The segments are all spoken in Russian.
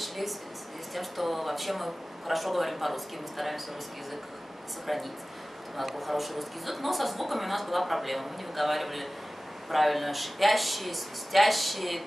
пришли с, с тем, что вообще мы хорошо говорим по-русски, мы стараемся русский язык сохранить. У нас был хороший русский язык, но со звуками у нас была проблема. Мы не выговаривали правильно шипящие, свистящие,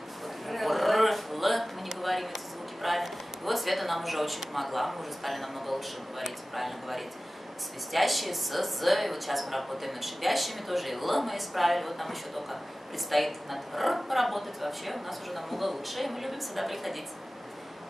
р, л, мы не говорим эти звуки правильно. И вот Света нам уже очень помогла, мы уже стали намного лучше говорить, правильно говорить свистящие, с, з, и вот сейчас мы работаем над шипящими тоже, и л мы исправили, вот нам еще только предстоит над р поработать, вообще у нас уже намного лучше, и мы любим сюда приходить.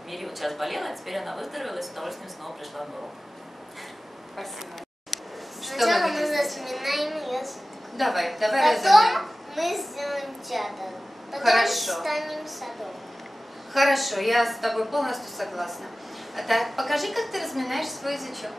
Мири вот сейчас болела, а теперь она выздоровела и с удовольствием снова пришла на урок. Спасибо. Что Сначала мы запоминаем язык. Давай, давай Потом разобьем. мы сделаем театр. Потом Хорошо. станем садом. Хорошо, я с тобой полностью согласна. Так, покажи, как ты разминаешь свой язычок.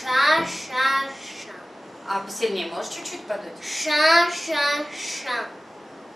Ша-ша-ша. А посильнее можешь чуть-чуть подуть? Ша-ша-ша.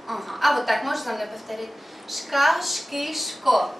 Ага. А вот так можешь за мной повторить? Шка, шки, шко.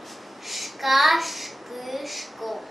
Шка-шкышко.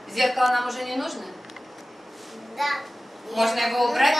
Зеркало нам уже не нужно? Да. Можно Я его убрать?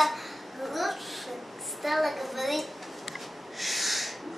Лучше стала говорить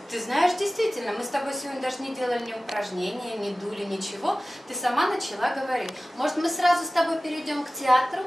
Ты знаешь, действительно, мы с тобой сегодня даже не делали ни упражнения, ни дули, ничего. Ты сама начала говорить. Может, мы сразу с тобой перейдем к театру?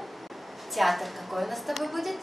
Театр какой у нас с тобой будет?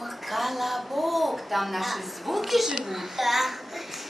Колобок. Колобок. Там наши звуки живут. Да.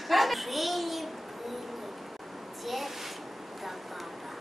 Хорошо. Жили-были дед да баба.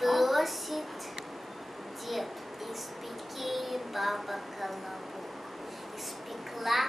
Бросит дед из пеки баба колобок. Испекла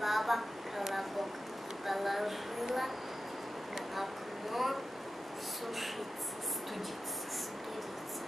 баба колобок и положила на окно сушиться, Студиться. студиться.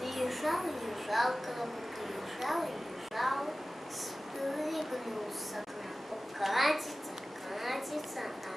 Лежал, лежал колобок, лежал, лежал, спрыгнул с окна. Катится, катится, а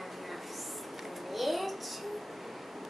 навстречу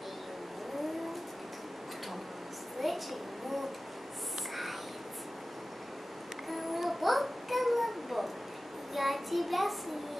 ему Кто? Встреча ему заяц. Колобок, колобок, я тебя съем.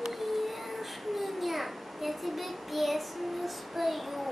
Ешь меня, я тебе песню спою.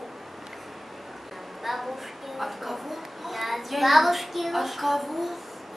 От бабушки От кого? Я от Я не- бабушки От ушел. кого?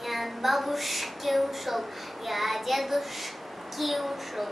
Я от бабушки ушел, я от дедушки ушел.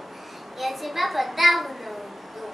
Я тебя подавно уйду,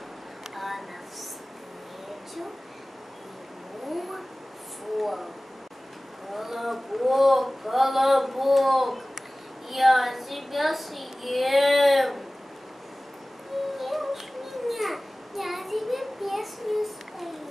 а навстречу ему фол. Колобок, колобок, я тебя съем. Не ешь меня, я тебе песню спою.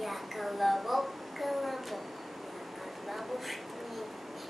Я колобок, колобок, я от бабушки,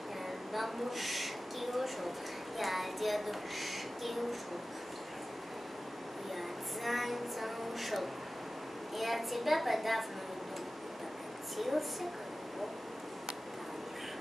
я от бабушки ушел, я от дедушки ушел, я от зайца ушел, и от тебя подавно иду, покатился колобок дальше.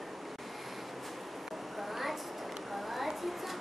Катится, катится,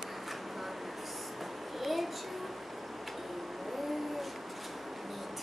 а навстречу ему медведь.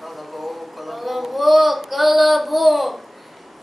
Колобок, Колобок, колобок,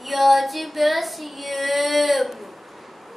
я тебя съем.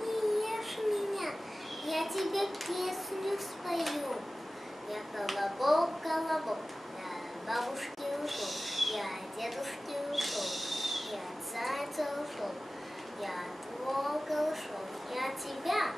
Не ешь меня, я тебе песню спою. Я колобок, колобок, я от бабушки ушел, я от дедушки ушел, я от зайца ушел, я от волка ушел, я от тебя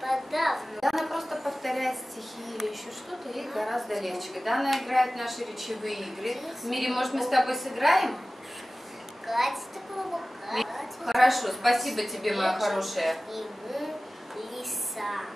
подавно. Она просто повторяет стихи или еще что-то, ей гораздо легче. Когда она играет в наши речевые игры. Мири, может, мы с тобой сыграем? Хорошо, спасибо тебе, моя хорошая.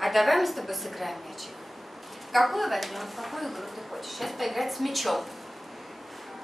А давай мы с тобой сыграем мячик. Какую возьмем? Какую игру ты хочешь? Сейчас поиграть с мячом.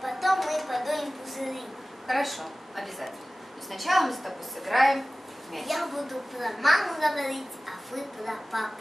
Потом мы подуем пузыри. Хорошо, обязательно. Но сначала мы с тобой сыграем в мяч. Я буду про маму говорить, а вы про папу.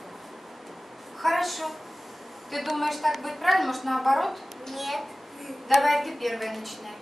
Хорошо. Ты думаешь, так будет правильно? Может, наоборот? Нет. Давай ты первая начинай.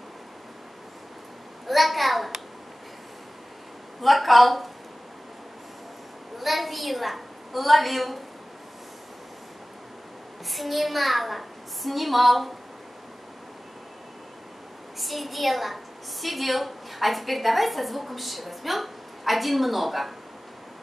Локала. Локал. Ловила. Ловил. Снимала. Снимал. Сидела. Сидел. А теперь давай со звуком «ш» возьмем один много.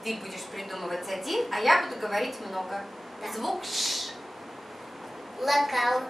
Ты будешь придумывать один, а я буду говорить много. Да. Звук «ш». Локал.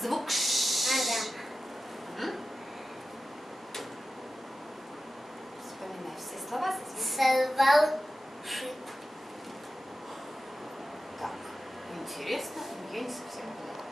Звук «ш». Ага. Вспоминай все слова со звуком. Сорвал шип. Интересно, но я не совсем поняла.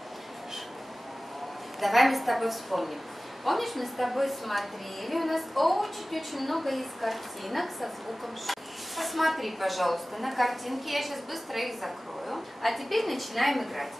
Давай мы с тобой вспомним. Помнишь, мы с тобой смотрели, у нас очень-очень много есть картинок со звуком Ш. Посмотри, пожалуйста, на картинки, я сейчас быстро их закрою. А теперь начинаем играть.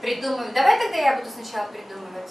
Придумаем. Давай тогда я буду сначала придумывать.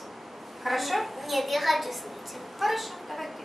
Хорошо? Нет, я хочу сначала. Хорошо, давай ты.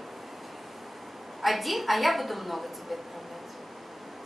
Один, а я буду много тебе отправлять.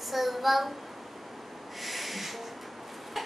Созвал.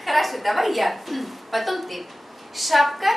Хорошо, давай я. Потом ты. Шапка.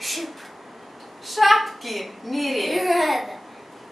Шип. Шапки. Мири.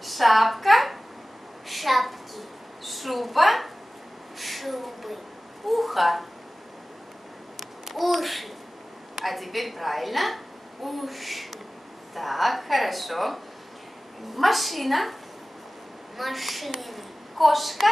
Шапка. Шапки. Шуба. Шубы. Ухо. Уши. А теперь правильно. Уши. Так, хорошо. Машина. Машины. Кошка.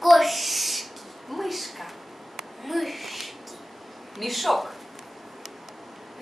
Кошки. Мышка. Мышки. Мешок.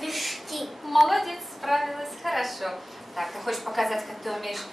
Мешки. Молодец, справилась. Хорошо. Так, ты хочешь показать, как ты умеешь,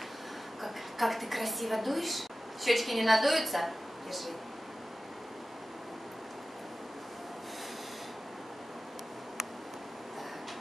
как, как ты красиво дуешь? Щечки не надуются? Держи.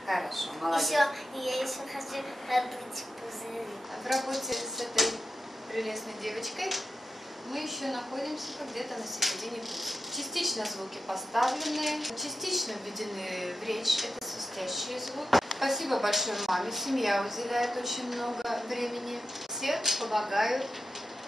Так, хорошо, молодец. Еще, я еще хочу надуть пузыри. В работе с этой прелестной девочкой мы еще находимся где-то на середине пути. Частично звуки поставлены, частично введены в речь, это свистящие звуки. Спасибо большое маме, семья уделяет очень много времени. Все помогают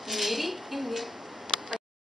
Мире и мне.